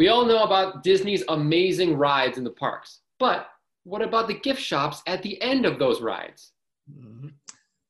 We all know about Disney's amazing rides in the parks, but what about the gift shops at the end of those rides? Mm-hmm.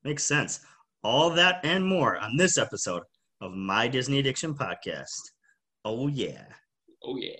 Makes sense. All that and more on this episode of My Disney Addiction Podcast. Oh, yeah. Oh, yeah.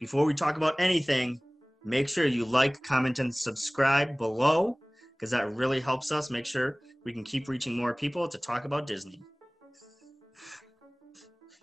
Before we talk about anything, make sure you like, comment, and subscribe below because that really helps us make sure we can keep reaching more people to talk about Disney.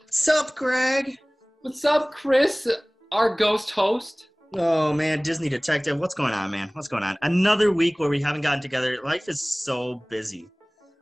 What's up, Greg? What's up, Chris, our ghost host? Oh man, Disney detective, what's going on, man? What's going on? Another week where we haven't gotten together. Life is so busy.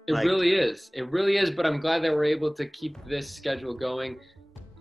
It like, really is. It really is, but I'm glad that we're able to keep this schedule going.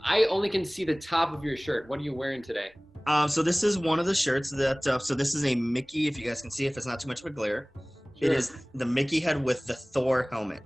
I only can see the top of your shirt. What are you wearing today? Um, so this is one of the shirts that. Uh, so this is a Mickey. If you guys can see, if it's not too much of a glare, sure. it is the Mickey head with the Thor helmet.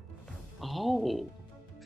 Oh.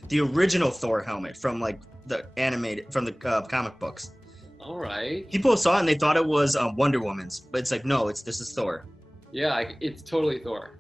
The original Thor helmet from like the animated from the uh, comic books. All right. People saw it and they thought it was um, Wonder Woman's, but it's like no, it's this is Thor. Yeah, it's totally Thor.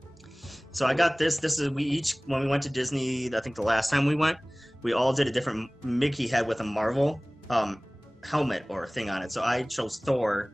So I got this. This is we each when we went to Disney. I think the last time we went, we all did a different Mickey head with a Marvel um, helmet or thing on it. So I chose Thor.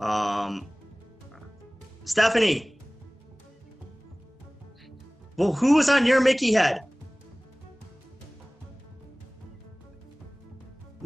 Um, Stephanie. Well, who was on your Mickey head?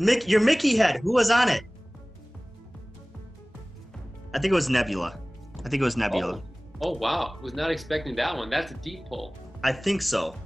Mick, your Mickey head. Who was on it? I think it was Nebula. I think it was Nebula. Oh, oh wow! Was not expecting that one. That's a deep pull. I think so.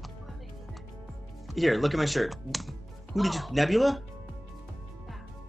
Here, look at my shirt. Who did you? Nebula?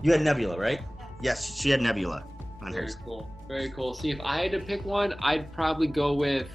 You had Nebula, right? Yes, she had Nebula on Very hers. cool. Very cool. See, if I had to pick one, I'd probably go with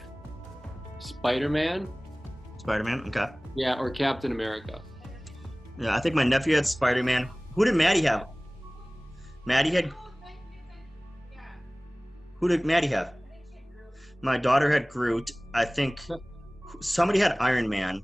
Spider-Man. Spider-Man. Okay. Yeah, or Captain America. Yeah, I think my nephew had Spider Man. Who did Maddie have? Maddie had. Who did Maddie have? My daughter had Groot. I think somebody had Iron Man.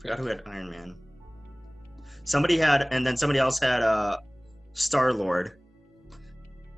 Forgot who had Iron Man. Somebody had, and then somebody else had uh, Star Lord.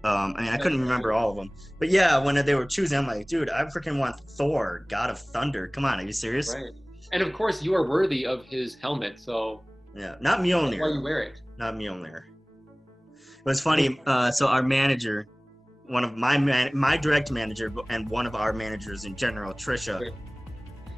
Um, I mean, I couldn't remember all of them, but yeah, when they were choosing, I'm like, dude, I freaking want Thor, God of Thunder. Come on, are you serious? Right. And of course, you are worthy of his helmet, so yeah, not Mjolnir. Why you wear it? Not Mjolnir. It was funny. Uh, so our manager, one of my man, my direct manager, and one of our managers in general, Trisha.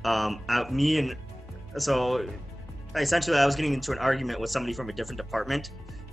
Um, I, me and so essentially, I was getting into an argument with somebody from a different department,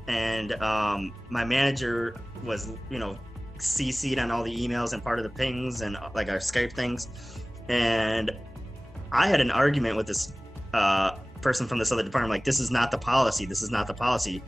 and um, my manager was, you know, CC'd on all the emails and part of the pings and like our Skype things, and I had an argument with this uh, person from this other department like this is not the policy. This is not the policy.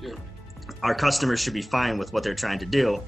Sure. our customers should be fine with what they're trying to do.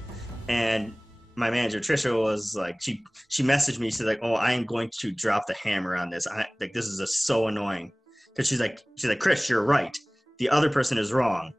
And my manager trisha was like she she messaged me. She's like oh i am going to drop the hammer on this. I like this is just so annoying. Because she's like she's like chris you're right. The other person is wrong.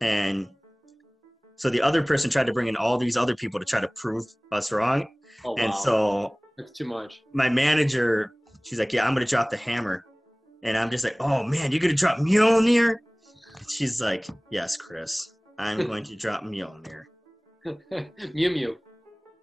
And so the other person tried to bring in all these other people to try to prove us wrong. Oh, wow. and so that's too much. my manager she's like yeah i'm going to drop the hammer and I'm just like, oh man, you're gonna drop Mjolnir? She's like, yes, Chris, I'm going to drop Mjolnir. Mew Mew.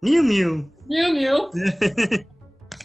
Mew Mew. Mew Mew.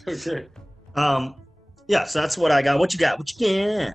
okay. Um, yeah, so that's what I got. What you got? What you got?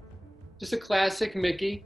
Just a classic Mickey.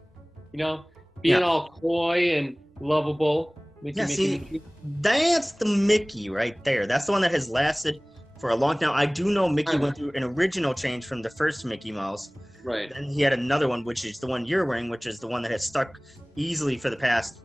You know, being yeah. all coy and lovable. Mickey, yeah, Mickey, see, Mickey. that's the Mickey right there. That's the one that has lasted for a long time. I do know Mickey went uh-huh. through an original change from the first Mickey Mouse. Right. Then he had another one, which is the one you're wearing, which is the one that has stuck easily for the past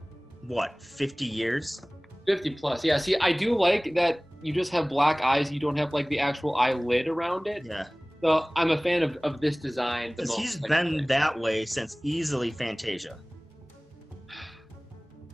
what, 50 years? 50 plus. Yeah. See, I do like that you just have black eyes. You don't have like the actual eyelid around it. Yeah. So I'm a fan of, of this design. Because he's been that way since easily Fantasia.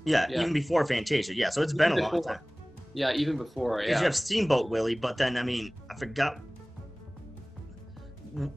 Yeah, yeah, even before Fantasia. Yeah, so it's even been a before. long time. Yeah, even before. Yeah. You have Steamboat Willie, but then I mean, I forgot.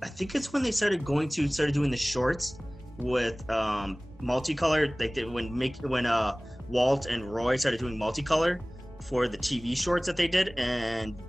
I think it's when they started going to started doing the shorts with um, multicolored. Like they, when make when uh Walt and Roy started doing multicolor for the TV shorts that they did, and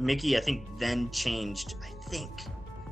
Mickey I think then changed. I think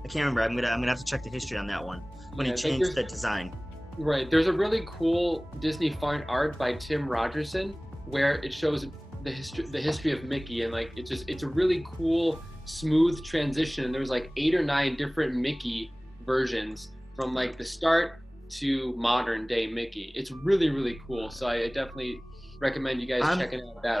I can't remember. I'm gonna I'm gonna have to check the history on that one when yeah, he changed the design. Right. There's a really cool Disney fine art by Tim Rogerson where it shows the history the history of Mickey and like it's just it's a really cool smooth transition. And there was like eight or nine different Mickey versions from like the start to modern day Mickey. It's really really cool. So I definitely recommend you guys I'm- checking out that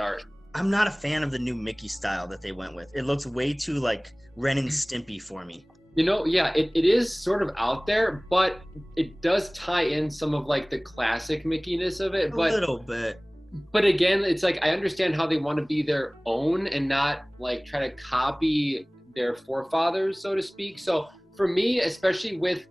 art. I'm not a fan of the new Mickey style that they went with. It looks way too like Ren and Stimpy for me. You know, yeah, it, it is sort of out there, but it does tie in some of like the classic Mickey-ness of it. But a But little bit. But again, it's like I understand how they want to be their own and not like try to copy their forefathers, so to speak. So for me, especially with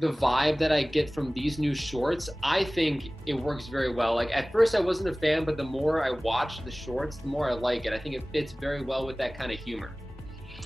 the vibe that I get from these new shorts, I think it works very well. Like at first I wasn't a fan, but the more I watch the shorts, the more I like it. I think it fits very well with that kind of humor.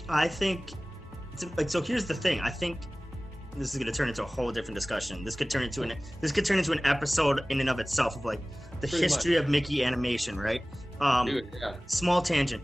I think like so. Here's the thing. I think this is going to turn into a whole different discussion. This could turn into an this could turn into an episode in and of itself of like the Pretty history of Mickey animation, right? Um, Dude, yeah. small tangent.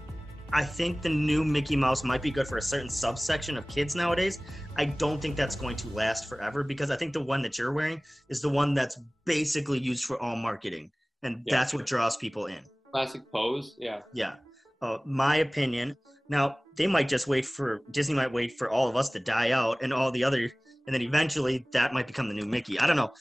I think the new Mickey Mouse might be good for a certain subsection of kids nowadays. I don't think that's going to last forever because I think the one that you're wearing is the one that's basically used for all marketing, and Yeah. that's what draws people in. Classic pose, yeah. Yeah. Uh, my opinion. Now they might just wait for Disney might wait for all of us to die out and all the other, and then eventually that might become the new Mickey. I don't know.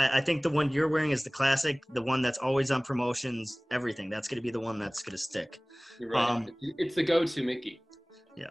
I, I think the one you're wearing is the classic, the one that's always on promotions, everything. That's going to be the one that's going to stick. You're right. Um, it's the go-to Mickey. Yeah.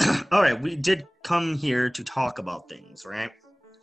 All right, we did come here to talk about things, right?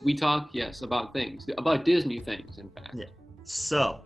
We talk, yes, about things, about Disney things, in fact. Yeah. So,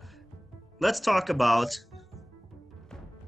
let's talk about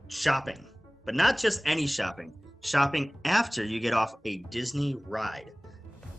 shopping, but not just any shopping. Shopping after you get off a Disney ride,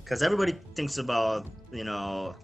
because everybody thinks about you know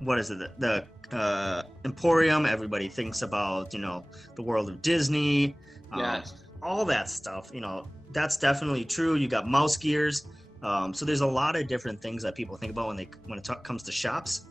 what is it the, the uh, Emporium. Everybody thinks about you know the world of Disney. um, Yes. all that stuff. You know, that's definitely true. You got mouse gears. Um, so there's a lot of different things that people think about when they when it ta- comes to shops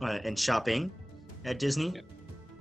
uh, and shopping at Disney. Yeah.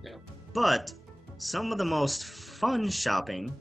Yeah. But some of the most fun shopping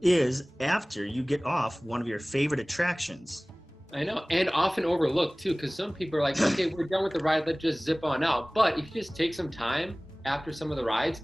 is after you get off one of your favorite attractions. I know, and often overlooked too, because some people are like, okay, we're done with the ride, let's just zip on out. But if you just take some time after some of the rides,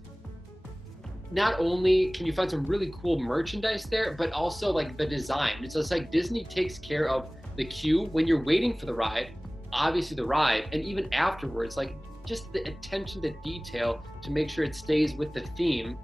not only can you find some really cool merchandise there, but also like the design. It's just like Disney takes care of the queue when you're waiting for the ride, obviously the ride, and even afterwards, like just the attention to detail to make sure it stays with the theme.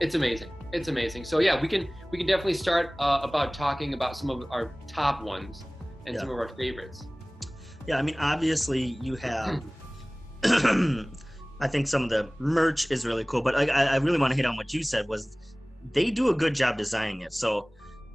It's amazing. It's amazing. So yeah, we can we can definitely start uh, about talking about some of our top ones and Yeah. some of our favorites. Yeah, I mean, obviously you have. I think some of the merch is really cool, but I, I really want to hit on what you said was they do a good job designing it. So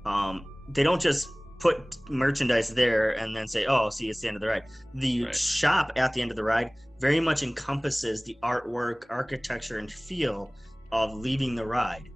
um, they don't just put merchandise there and then say, "Oh, see, it's the end of the ride." The Right. shop at the end of the ride very much encompasses the artwork, architecture, and feel of leaving the ride,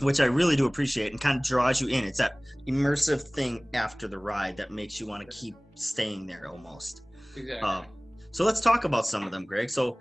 which I really do appreciate and kind of draws you in. It's that immersive thing after the ride that makes you want to keep staying there almost. Exactly. Uh, so let's talk about some of them, Greg. So,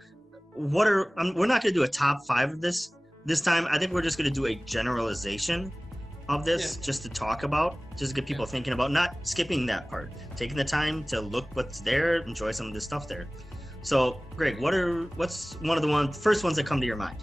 what are um, we're not going to do a top five of this this time. I think we're just going to do a generalization of this, Yeah. just to talk about, just to get people Yeah. thinking about, not skipping that part, taking the time to look what's there, enjoy some of this stuff there. So, Greg, what are what's one of the one first ones that come to your mind?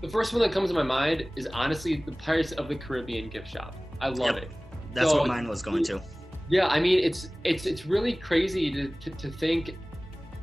The first one that comes to my mind is honestly the Pirates of the Caribbean gift shop. I love Yep. it. That's So, what mine was going to. Yeah, I mean it's it's it's really crazy to to, to think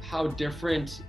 how different.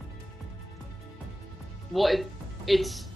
Well, it, it's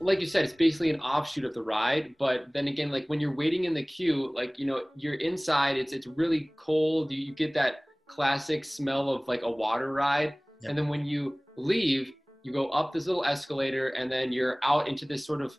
like you said, it's basically an offshoot of the ride. But then again, like when you're waiting in the queue, like you know you're inside. It's it's really cold. You, you get that classic smell of like a water ride, Yep. and then when you leave, you go up this little escalator, and then you're out into this sort of,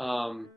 um,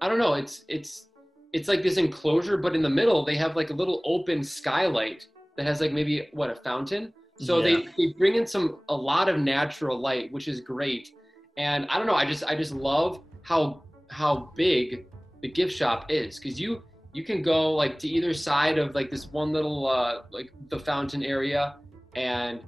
I don't know. It's it's it's like this enclosure, but in the middle they have like a little open skylight that has like maybe what a fountain. So Yeah. they, they bring in some a lot of natural light, which is great. And I don't know, I just I just love how how big the gift shop is because you you can go like to either side of like this one little uh, like the fountain area, and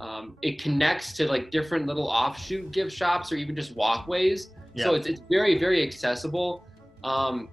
um, it connects to like different little offshoot gift shops or even just walkways. Yeah. So it's, it's very very accessible. Um,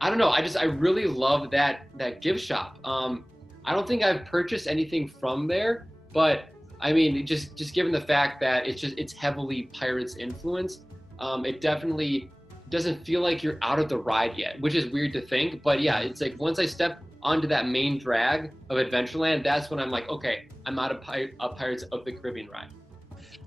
I don't know. I just I really love that that gift shop. Um, I don't think I've purchased anything from there, but I mean, just just given the fact that it's just it's heavily Pirates influenced, um, it definitely doesn't feel like you're out of the ride yet, which is weird to think. But yeah, it's like once I step onto that main drag of Adventureland, that's when I'm like, okay, I'm out of Pir- uh, Pirates of the Caribbean ride.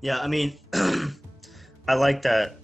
Yeah, I mean, I like that.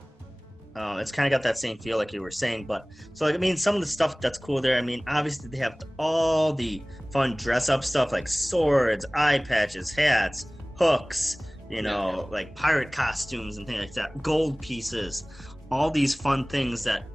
Uh, it's kind of got that same feel like you were saying, but so like, I mean, some of the stuff that's cool there. I mean, obviously they have all the fun dress up stuff like swords, eye patches, hats, hooks, you know, Yeah. like pirate costumes and things like that, gold pieces, all these fun things that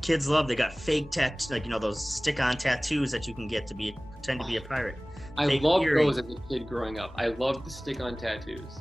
kids love. They got fake tat, like you know, those stick-on tattoos that you can get to be pretend to be a pirate. I Fake loved earrings. those as a kid growing up. I loved the stick-on tattoos.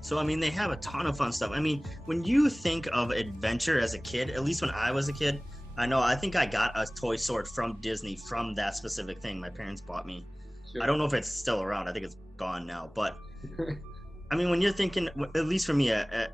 So I mean, they have a ton of fun stuff. I mean, when you think of adventure as a kid, at least when I was a kid, I know I think I got a toy sword from Disney from that specific thing my parents bought me. Sure. I don't know if it's still around. I think it's gone now. But I mean, when you're thinking, at least for me, uh, uh,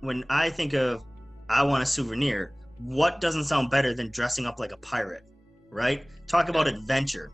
when I think of I want a souvenir, what doesn't sound better than dressing up like a pirate, right? Talk about adventure.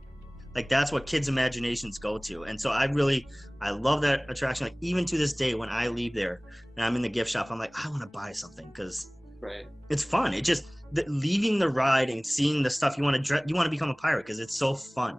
Like that's what kids' imaginations go to. And so I really, I love that attraction. Like even to this day, when I leave there and I'm in the gift shop, I'm like, I want to buy something because right. it's fun. It just the, leaving the ride and seeing the stuff you want to dress, you want to become a pirate because it's so fun.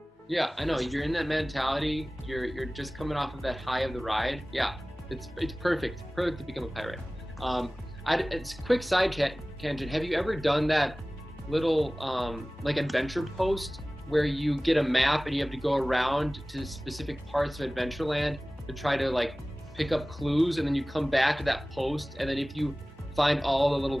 Yeah, I know. You're in that mentality. You're you're just coming off of that high of the ride. Yeah, it's it's perfect. Perfect to become a pirate. Um, I, it's a quick side ta- tangent. Have you ever done that little um, like adventure post where you get a map and you have to go around to specific parts of Adventureland to try to like pick up clues, and then you come back to that post, and then if you find all the little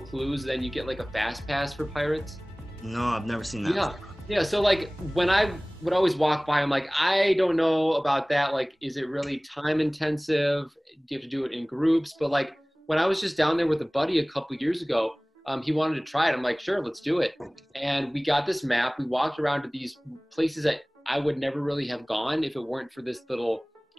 clues, then you get like a fast pass for pirates. No, I've never seen that. Yeah. Yeah. So like when I would always walk by, I'm like, I don't know about that. Like, is it really time intensive? Do you have to do it in groups? But like when I was just down there with a buddy a couple years ago, um, he wanted to try it. I'm like, sure, let's do it. And we got this map. We walked around to these places that I would never really have gone if it weren't for this little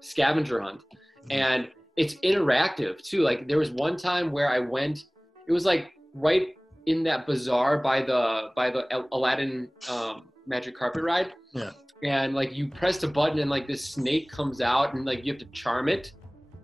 scavenger hunt. And it's interactive too. Like there was one time where I went, it was like right in that bazaar by the by the Aladdin um, magic carpet ride. Yeah. And like you pressed a button and like this snake comes out and like you have to charm it.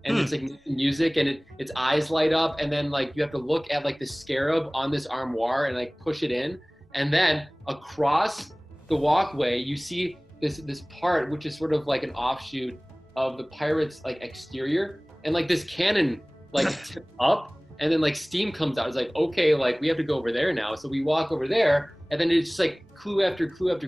And Hmm. it's like music and it, its eyes light up and then like you have to look at like the scarab on this armoire and like push it in. And then across the walkway you see this this part which is sort of like an offshoot of the pirates like exterior and like this cannon like tips up and then like steam comes out it's like okay like we have to go over there now so we walk over there and then it's just like clue after clue after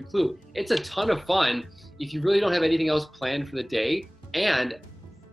clue it's a ton of fun if you really don't have anything else planned for the day and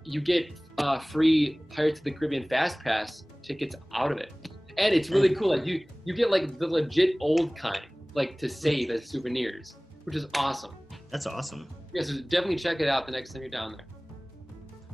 you get uh, free pirates of the caribbean fast pass tickets out of it. And it's really cool like you you get like the legit old kind like to save as souvenirs which is awesome. That's awesome. yeah so definitely check it out the next time you're down there.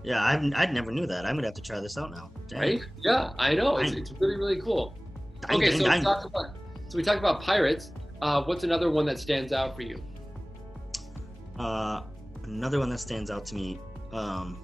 Yeah, I've, I never knew that. I'm gonna have to try this out now. Dang. right? Yeah i know. It's, it's really really cool. Dang, okay dang, so we talked about so we talked about pirates. Uh, what's another one that stands out for you? Uh, another one that stands out to me. Um,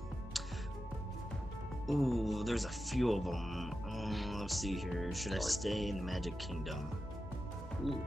ooh, there's a few of them. Uh, let's see here. Should I stay in the Magic Kingdom? Ooh.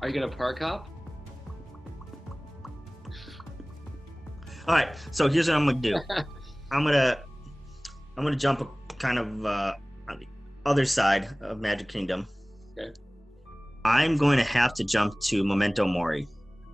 are you gonna park hop All right. So here's what I'm gonna do. I'm gonna I'm gonna jump a, kind of uh, on the other side of Magic Kingdom. Okay. I'm going to have to jump to Memento Mori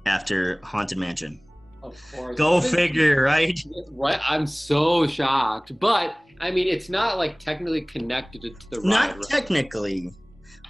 after Haunted Mansion. of course Go figure, right? right i'm so shocked but i mean it's not like technically connected to the ride Not right? technically,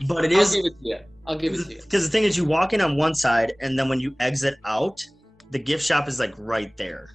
but it i'll is give it to you i'll give it to you because the thing is, you walk in on one side, and then when you exit out, the gift shop is like right there.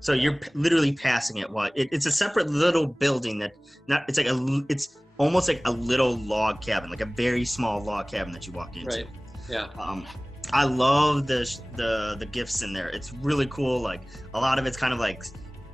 So you're p- literally passing it. What? It, it's a separate little building that not. It's like a. It's almost like a little log cabin, like a very small log cabin that you walk into. right yeah Um, I love the the the gifts in there. It's really cool. Like a lot of it's kind of like,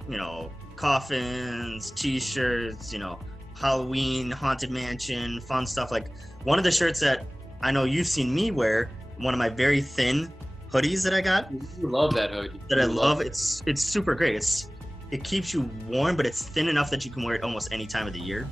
you know, coffins, T-shirts, you know, Halloween, haunted mansion, fun stuff. Like one of the shirts that I know you've seen me wear, one of my very thin hoodies that I got you love that hoodie that I love. it. It's it's super great. It's it keeps you warm, but it's thin enough that you can wear it almost any time of the year.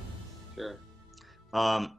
sure Um,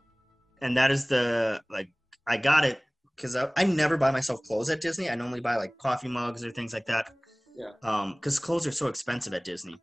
and that is the like I got it because I, I never buy myself clothes at Disney. I normally buy like coffee mugs or things like that. Yeah. Um, because clothes are so expensive at Disney.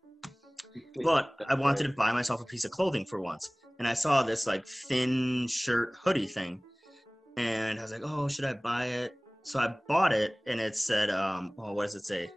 But I wanted to buy myself a piece of clothing for once, and I saw this like thin shirt hoodie thing, and I was like, oh, should I buy it? so I bought it and it said, um, oh, what does it say?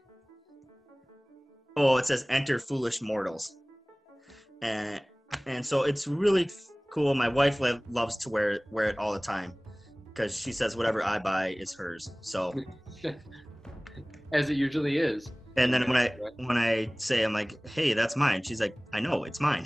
Oh, it says enter foolish mortals. And and so it's really cool. My wife lo- loves to wear it, wear it all the time because she says whatever I buy is hers. So As it usually is. And then when I when I say I'm like, hey, that's mine, she's like, I know it's mine.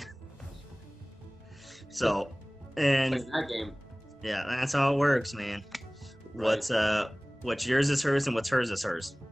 So and Like that game. yeah, that's how it works, man. What's uh what's yours is hers and what's hers is hers.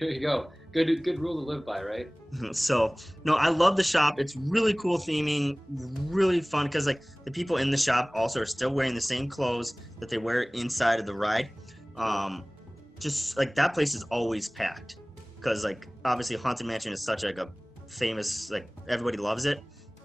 There you go. Good good rule to live by, right? so no i love the shop it's really cool theming really fun because like the people in the shop also are still wearing the same clothes that they wear inside of the ride um just like that place is always packed because like obviously haunted mansion is such like a famous like everybody loves it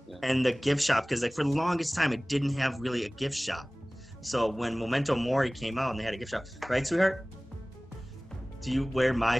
Yeah. and the gift shop because like for the longest time it didn't have really a gift shop so when memento mori came out and they had a gift shop right sweetheart do you wear my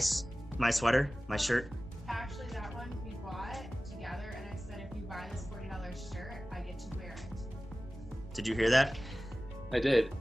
my sweater my shirt Actually, that one we bought together, and I said if you buy this forty dollars shirt, I get to wear it. did you hear that I did.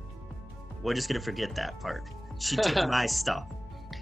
We're just gonna forget that part. She took my stuff.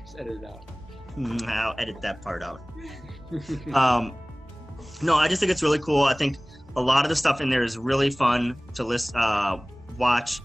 Just edit it out. Mm, I'll edit that part out. Um, no, I just think it's really cool. I think a lot of the stuff in there is really fun to list, uh, watch,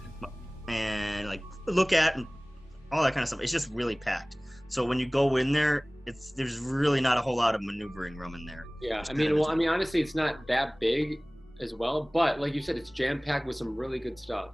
and like look at, and all that kind of stuff. It's just really packed. So when you go in there, it's there's really not a whole lot of maneuvering room in there. yeah, I mean, well, I mean, honestly, it's not that big as well, but like you said, it's jam packed with some really good stuff.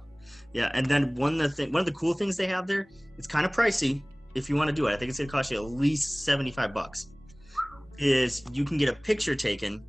Yeah, and then one of the thing, one of the cool things they have there, it's kind of pricey if you want to do it. I think it's gonna cost you at least seventy five bucks. Is you can get a picture taken,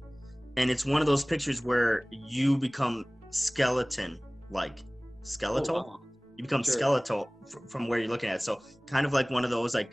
and it's one of those pictures where you become skeleton like skeletal. Oh, wow. You become Sure. skeletal fr- from where you're looking at. So kind of like one of those like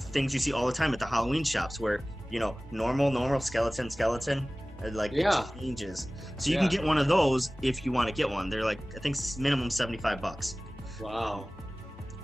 things you see all the time at the Halloween shops where you know normal, normal skeleton, skeleton. and, Like it Yeah. changes, so you Yeah. can get one of those if you want to get one. They're like I think minimum seventy five bucks. Wow.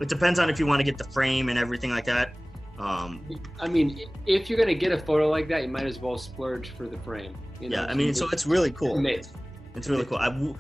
It depends on if you want to get the frame and everything like that. Um, I mean, if you're gonna get a photo like that, you might as well splurge for the frame. You know, yeah, I mean, so it's really cool. Commit. It's really cool. I w-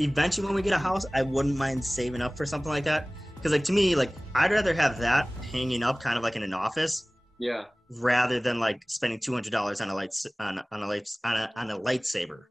eventually when we get a house, I wouldn't mind saving up for something like that because, like, to me, like I'd rather have that hanging up, kind of like in an office, Yeah. rather than like spending two hundred dollars on a light on, a- on a light on a on a lightsaber.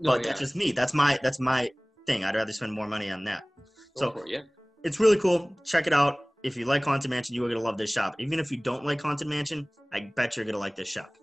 No, but yeah. that's just me. That's my that's my thing. I'd rather spend more money on that. Go so- it, yeah. It's really cool. Check it out. If you like Haunted Mansion, you are gonna love this shop. Even if you don't like Haunted Mansion, I bet you're gonna like this shop.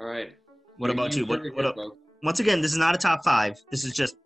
All right. What about you? What, what, here, el- once again, this is not a top five. This is just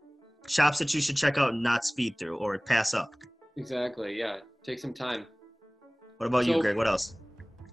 shops that you should check out and not speed through or pass up. Exactly. Yeah. Take some time. What about you, Greg? What else?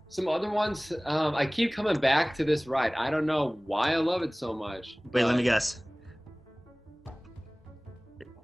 Some other ones. Um, I keep coming back to this ride. I don't know why I love it so much. Wait, let me guess.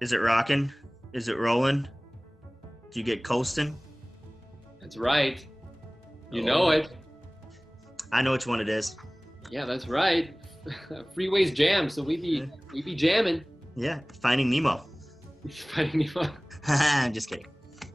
Is it rocking? Is it rolling? Do you get coasting? That's right. You Oh. know it. I know which one it is. Yeah, that's right. Freeways jam, so we be we be jamming. Yeah, Finding Nemo. Finding Nemo. I'm just kidding.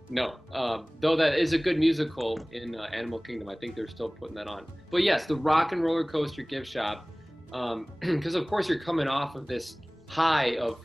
No, um, though that is a good musical in uh, Animal Kingdom. I think they're still putting that on. But yes, the Rock 'n' Roller Coaster gift shop, because of course you're coming off of this high of,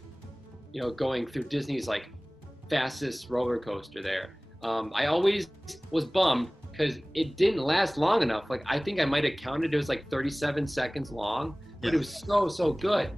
you know, going through Disney's like fastest roller coaster there. Um, I always was bummed because it didn't last long enough. Like I think I might have counted it was like 37 seconds long, but Yeah. it was so so good.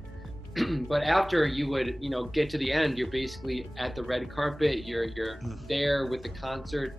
but after you would you know get to the end you're basically at the red carpet you're you're Mhm. there with the concert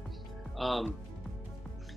um,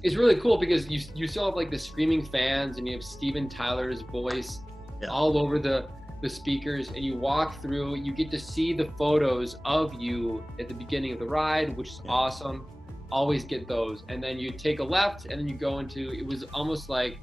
it's really cool because you you still have like the screaming fans and you have Steven Tyler's voice Yeah. all over the the speakers and you walk through you get to see the photos of you at the beginning of the ride which is Yeah. awesome always get those and then you take a left and then you go into it was almost like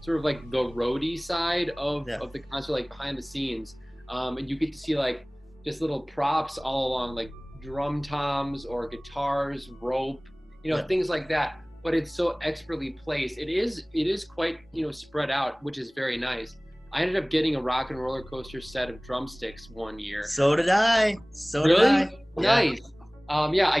sort of like the roadie side of, Yeah. of the concert like behind the scenes um, and you get to see like just little props all along like drum toms or guitars rope you know Yeah. things like that but it's so expertly placed it is it is quite you know spread out which is very nice i ended up getting a rock and roller coaster set of drumsticks one year So did I. So did really I. Yeah. nice um, yeah i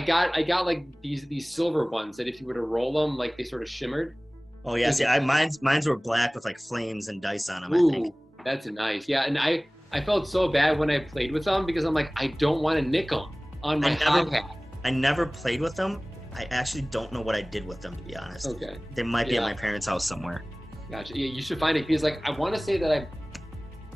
got i got like these these silver ones that if you were to roll them like they sort of shimmered Oh yeah, see, I mine's mine's were black with like flames and dice on them. I think. Ooh, that's nice. Yeah, and I I felt so bad when I played with them because I'm like I don't want to nick them on my I never-. I never played with them. I actually don't know what I did with them to be honest. Okay. They might be Yeah. at my parents' house somewhere. Gotcha. Yeah, you should find it because like I want to say that I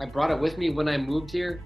I brought it with me when I moved here.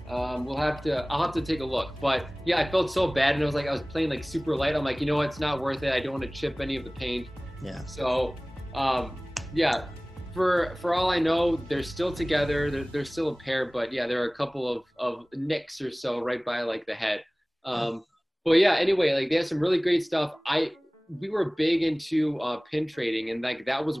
Um, we'll have to I'll have to take a look. But yeah, I felt so bad and it was like I was playing like super light. I'm like, you know what, it's not worth it. I don't want to chip any of the paint. Yeah. So um, yeah, for for all I know, they're still together. They're, they're still a pair, but yeah, there are a couple of of nicks or so right by like the head. Um, but yeah, anyway, like they have some really great stuff. I we were big into uh, pin trading, and like that was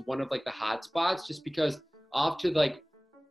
one of like the hot spots, just because off to like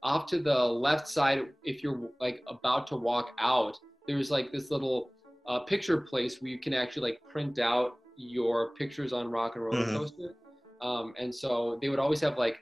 off to the left side, if you're like about to walk out, there's like this little uh, picture place where you can actually like print out your pictures on Rock 'n' Roller Mhm. Coaster. Um, and so they would always have like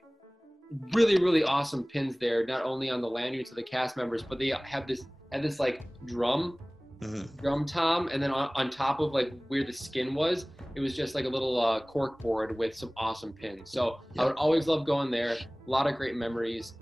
really really awesome pins there, not only on the lanyards of the cast members, but they have this had this like drum hmm drum tom and then on, on top of like where the skin was it was just like a little uh, cork board with some awesome pins. So i would always love going there. A lot of great memories.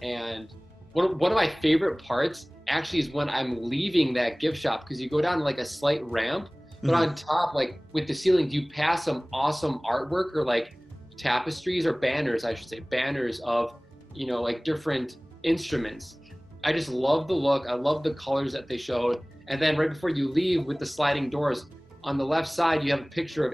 And one of, one of my favorite parts actually is when i'm leaving that gift shop because you go down like a slight ramp but Mhm. on top like with the ceilings you pass some awesome artwork or like tapestries or banners i should say banners of you know like different instruments. I just love the look. I love the colors that they showed and then right before you leave with the sliding doors on the left side you have a picture of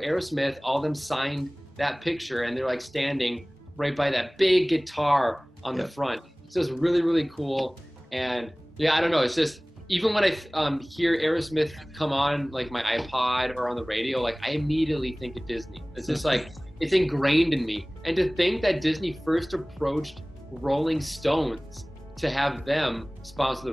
aerosmith all of them signed that picture and they're like standing right by that big guitar on the front so it's really really cool and yeah i don't know it's just even when I um, hear Aerosmith come on like my iPod or on the radio, like I immediately think of Disney. It's just like it's ingrained in me. And to think that Disney first approached Rolling Stones to have them sponsor the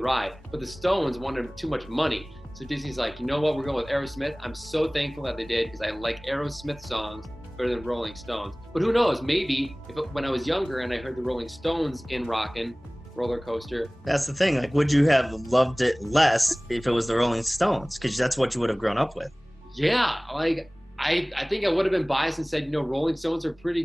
ride, but the Stones wanted too much money. So Disney's like, you know what, we're going with Aerosmith. I'm so thankful that they did because I like Aerosmith songs better than Rolling Stones. But who knows? Maybe if when I was younger and I heard the Rolling Stones in Rockin' Roller Coaster, That's the thing. Like, would you have loved it less if it was the Rolling Stones? Because that's what you would have grown up with. Yeah, like I, I think I would have been biased and said, you know, Rolling Stones are pretty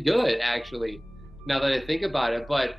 good, actually, now that I think about it. But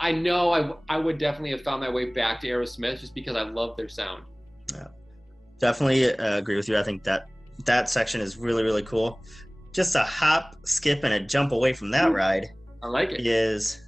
I know I, I would definitely have found my way back to Aerosmith just because I love their sound. Yeah, definitely uh, agree with you. I think that that section is really really cool. Just a hop, skip, and a jump away from that ride I like it. is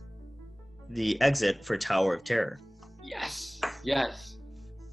the exit for Tower of Terror. Yes, yes.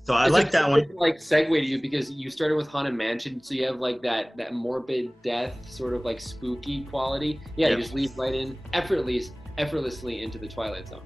So I It's like that one. Like segue to you because you started with Haunted Mansion, so you have like that that morbid death sort of like spooky quality. Yeah, Yep. you just lead right in effortlessly, effortlessly into the Twilight Zone.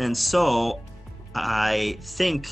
And so I think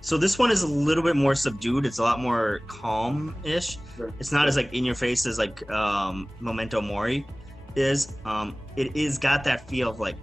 so this one is a little bit more subdued. It's a lot more calm-ish. Sure. It's not as like in your face as like um Memento Mori is. Um it is got that feel of like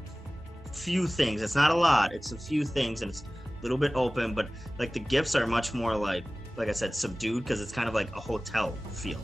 few things. It's not a lot. It's a few things and it's a little bit open, but like the gifts are much more like like I said subdued because it's kind of like a hotel feel.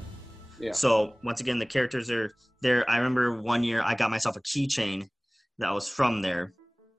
Yeah. So once again the characters are there. I remember one year I got myself a keychain that was from there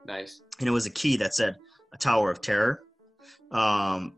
Nice. and it was a key that said a Tower of Terror. Um,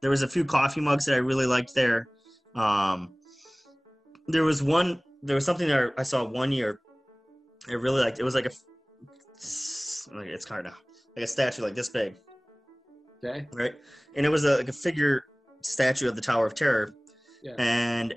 there was a few coffee mugs that I really liked there. Um, there was one. There was something that I saw one year. I really liked. It was like a. It's hard now. Like a statue, like this big, Okay. right? And it was a, like a figure statue of the Tower of Terror, Yeah. and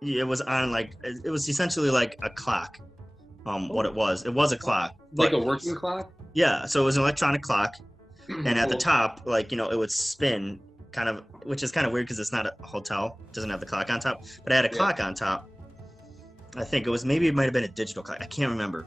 it was on like it was essentially like a clock. Um, what it was, it was a clock. Like a working clock. yeah, so it was an electronic clock, and at the top, like you know, it would spin, kind of, which is kind of weird because it's not a hotel, it doesn't have the clock on top, but it had a Yeah. clock on top. I think it was maybe it might have been a digital clock. I can't remember,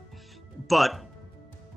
but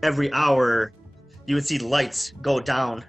every hour, you would see lights go down,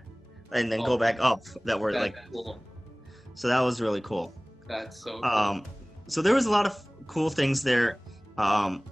and then go Oh. back up. That were like, cool. so that was really cool. That's so cool. Um, so there was a lot of cool things there. Um,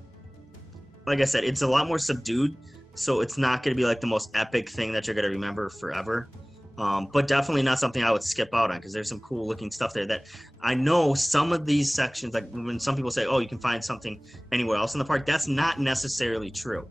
like I said, it's a lot more subdued, so it's not going to be like the most epic thing that you're going to remember forever. Um, but definitely not something I would skip out on because there's some cool looking stuff there that I know some of these sections, like when some people say, oh, you can find something anywhere else in the park, that's not necessarily true.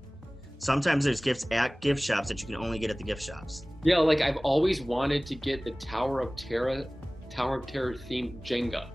Sometimes there's gifts at gift shops that you can only get at the gift shops. Yeah, like I've always wanted to get the Tower of Terror, Tower of Terror themed Jenga.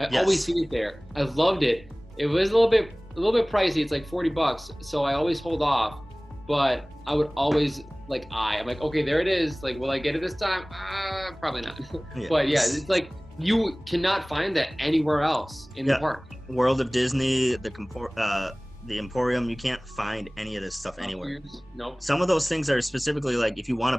I Yes. always see it there. I loved it. It was a little bit, a little bit pricey. It's like forty bucks, so I always hold off. But I would always like I I'm like, okay, there it is. Like, will I get it this time? Uh, probably not. But yeah, it's like you cannot find that anywhere else in Yeah. the park. World of Disney, the compor- uh, the Emporium, you can't find any of this stuff anywhere. Nope. Some of those things are specifically like if you want to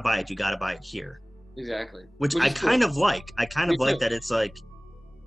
buy it, you got to buy it here, Exactly. which, Which I is cool. kind of like. I kind Me of like too. that it's like,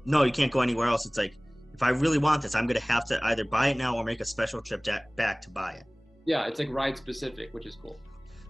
no, you can't go anywhere else. It's like if I really want this, I'm gonna have to either buy it now or make a special trip back to buy it. Yeah, it's like ride specific, which is cool.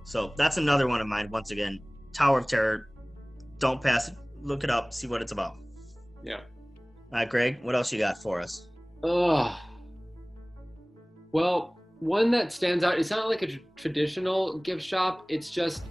So that's another one of mine. Once again, Tower of Terror. Don't pass it. Look it up. See what it's about. Yeah. All right, Greg. What else you got for us? Oh. Well, one that stands out, it's not like a tr- traditional gift shop. It's just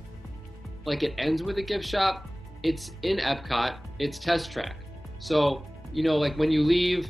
like it ends with a gift shop. It's in Epcot. It's Test Track. So, you know, like when you leave,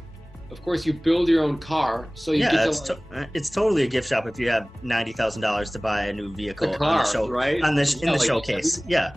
of course, you build your own car. So you yeah, get it's, to, to- uh, it's totally a gift shop if you have ninety thousand dollars to buy a new vehicle the on car, the show right? on the sh- in Yeah, the like showcase. Yeah,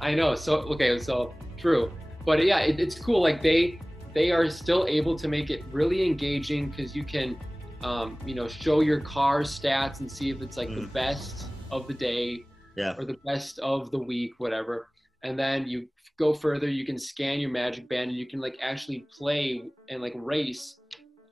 I know. So okay, so true, but yeah, it, it's cool. Like they they are still able to make it really engaging because you can, um, you know, show your car stats and see if it's like the Mm. best of the day yeah. or the best of the week, whatever. And then you go further. You can scan your Magic Band and you can like actually play and like race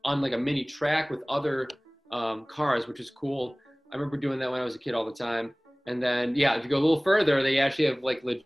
on like a mini track with other um, cars, which is cool. I remember doing that when I was a kid all the time. And then yeah, if you go a little further, they actually have like legit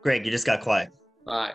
Greg, you just got quiet. Hi.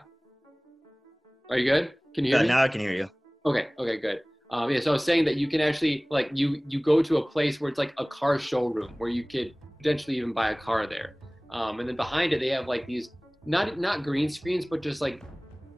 Are you good? Can you hear Yeah, me? now I can hear you. Okay. Okay. Good. Um, yeah. So I was saying that you can actually like you you go to a place where it's like a car showroom where you could potentially even buy a car there. Um, and then behind it they have like these not not green screens but just like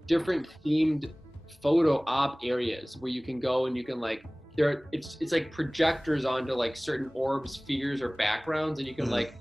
different themed photo op areas where you can go and you can like there it's it's like projectors onto like certain orbs, spheres, or backgrounds, and you can Mhm. like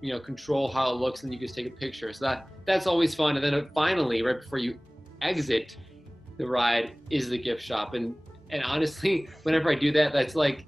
you know control how it looks and you can just take a picture. So that that's always fun. And then uh, finally, right before you exit the ride, is the gift shop. And and honestly, whenever I do that, that's like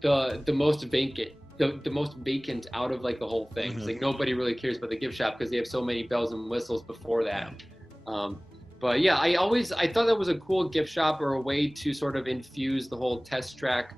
the the most vacant. The, the most vacant out of like the whole thing. It's Mhm. like nobody really cares about the gift shop because they have so many bells and whistles before that. Um, but yeah, I always I thought that was a cool gift shop or a way to sort of infuse the whole test track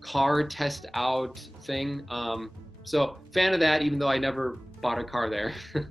car test out thing. Um, so fan of that, even though I never bought a car there. All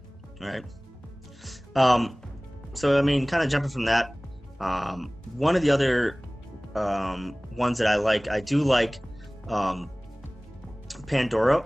right. Um, so I mean, kind of jumping from that, um, one of the other um, ones that I like, I do like um, Pandora.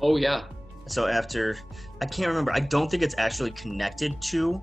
oh yeah, So after, I can't remember. I don't think it's actually connected to,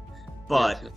but Yeah.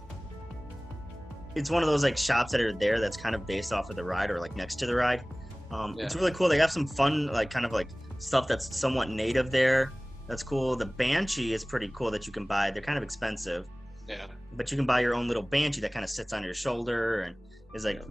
it's one of those like shops that are there that's kind of based off of the ride or like next to the ride. Um, It's really cool. They have some fun, like kind of like stuff that's somewhat native there. That's cool. The Banshee is pretty cool that you can buy. They're kind of expensive, yeah, but you can buy your own little Banshee that kind of sits on your shoulder and is like, Yeah.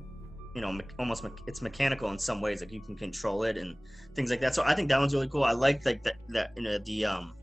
You know, almost me- it's mechanical in some ways. Like you can control it and things like that. So I think that one's really cool. I like like that that you know the um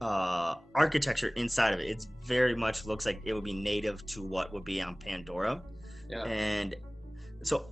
uh architecture inside of it. It's very much looks like it would be native to what would be on Pandora. yeah. And so,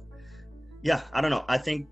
yeah, I don't know. I think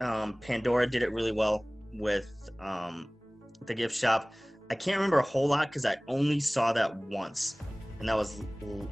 um, Pandora did it really well with um, the gift shop. I can't remember a whole lot because I only saw that once, and that was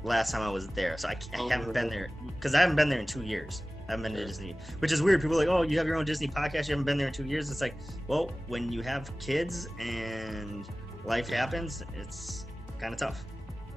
last time I was there. So I, I Oh, haven't been there because I haven't been there in two years. I haven't been to Disney, which is weird. People are like, oh, you have your own Disney podcast. You haven't been there in two years. It's like, well, when you have kids and life happens, it's kind of tough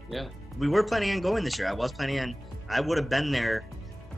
Yeah. we were planning on going this year. I was planning on. I would have been there.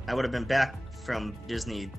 I would have been back from Disney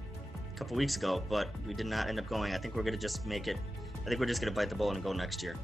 a couple weeks ago, but we did not end up going. I think we're gonna just make it. I think we're just gonna bite the bullet and go next year.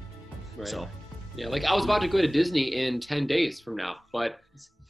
Right. So Yeah, like I was about to go to Disney in 10 days from now, but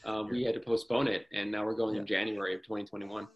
uh, we had to postpone it, and now we're going in January of 2021.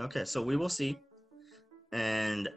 okay, so we will see. And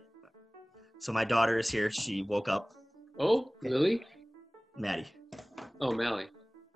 so my daughter is here. She woke up. Oh, Lily? Maddie. Oh, Mally.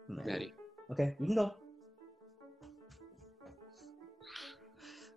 Maddie. Okay, you can go.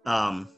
Um.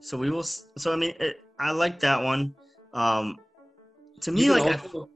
So we will. So I mean, it, I like that one. Um. To me, You like, also,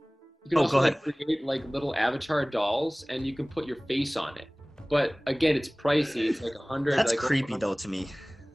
you can Oh, also like, create like little avatar dolls, and you can put your face on it. But again, it's pricey. It's like a hundred. that's like, creepy though to me.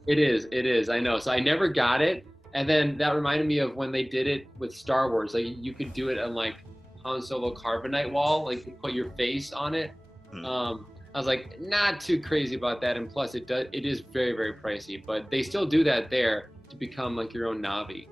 It is. It is. I know. So I never got it, and then that reminded me of when they did it with Star Wars. Like you could do it on like Han Solo Carbonite wall, like you put your face on it. Hmm. Um, I was like, not too crazy about that, and plus it does. It is very very pricey, but they still do that there to become like your own Na'vi.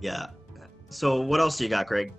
Yeah. So what else do you got, Greg?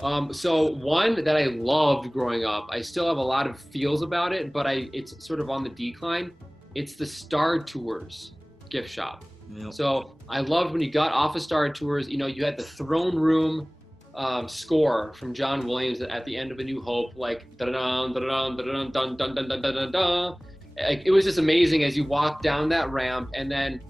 Um, so one that I loved growing up, I still have a lot of feels about it, but I it's sort of on the decline. It's the Star Tours gift shop. Yep. So I loved when you got off of Star Tours. You know, you had the throne room um, score from John Williams at the end of A New Hope, like da da da da da da dun dun dun dun dun. Like it was just amazing as you walked down that ramp, and then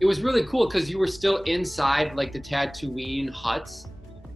it was really cool because you were still inside like the Tatooine huts,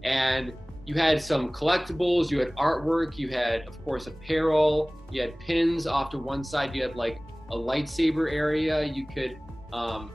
and you had some collectibles, you had artwork, you had of course apparel, you had pins off to one side, you had like a lightsaber area, you could um,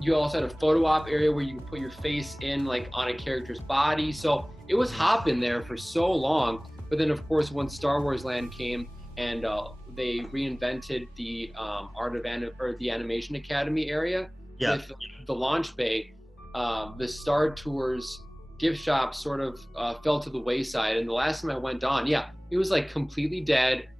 you also had a photo op area where you could put your face in like on a character's body. So it was hopping there for so long. But then of course when Star Wars Land came and uh, they reinvented the um, art of anim- or the animation academy area Yeah. with the launch bay, um, the Star Tours gift shop sort of uh, fell to the wayside. And the last time I went on, yeah, it was like completely dead.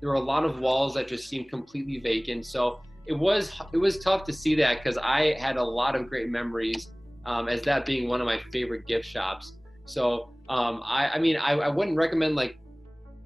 There were a lot of walls that just seemed completely vacant. So it was it was tough to see that because I had a lot of great memories um, as that being one of my favorite gift shops. So um, I, I mean I, I wouldn't recommend like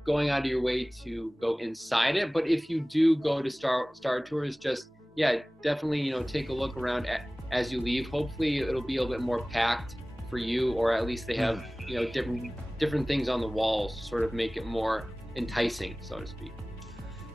going out of your way to go inside it, but if you do go to Star Star Tours, just yeah, definitely you know take a look around at, as you leave. Hopefully it'll be a little bit more packed for you, or at least they have you know different different things on the walls, to sort of make it more enticing, so to speak.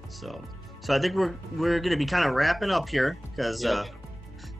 So, so I think we're we're gonna be kind of wrapping up here because, Yeah. uh,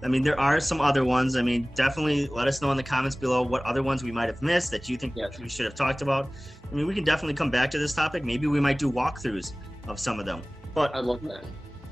I mean, there are some other ones. I mean, definitely let us know in the comments below what other ones we might have missed that you think Yes. we should have talked about. I mean, we can definitely come back to this topic. Maybe we might do walkthroughs of some of them, but I love that.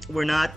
we're not.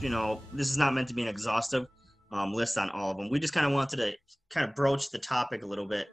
You know, this is not meant to be an exhaustive um, list on all of them. We just kind of wanted to kind of broach the topic a little bit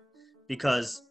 because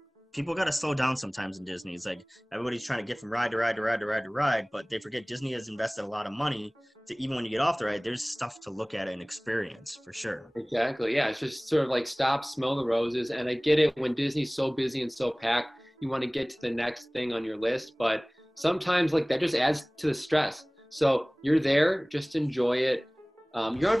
people got to slow down sometimes in Disney. It's like everybody's trying to get from ride to ride to ride to ride to ride, but they forget Disney has invested a lot of money to even when you get off the ride, there's stuff to look at and experience for sure. Exactly. Yeah. It's just sort of like stop, smell the roses. And I get it when Disney's so busy and so packed, you want to get to the next thing on your list. But sometimes, like, that just adds to the stress. So you're there, just enjoy it. Um, you're on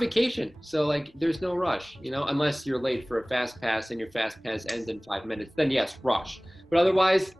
vacation. So, like, there's no rush, you know, unless you're late for a fast pass and your fast pass ends in five minutes. Then, yes, rush. But otherwise,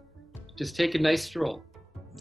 just take a nice stroll.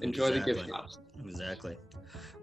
Enjoy the gift Exactly. shops. Exactly.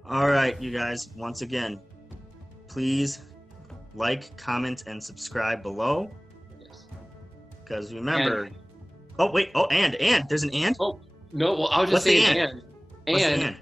All right, you guys, once again, please like, comment, and subscribe below. Yes. Because remember, And- oh wait, oh and and there's an and. Oh, no. Well, I was What's just the saying, and? and. What's the And,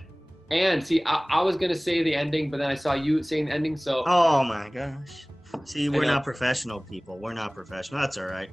and? See, I, I was gonna say the ending, but then I saw you saying the ending, so Oh my gosh. See, we're not professional people. We're not professional. That's all right.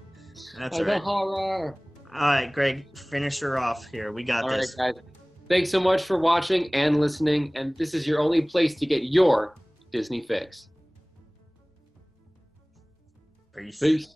That's all right. horror. All right, Greg, finish her off here. We got this. All right, guys. Thanks so much for watching and listening, and this is your only place to get your Disney fix. Peace. Peace.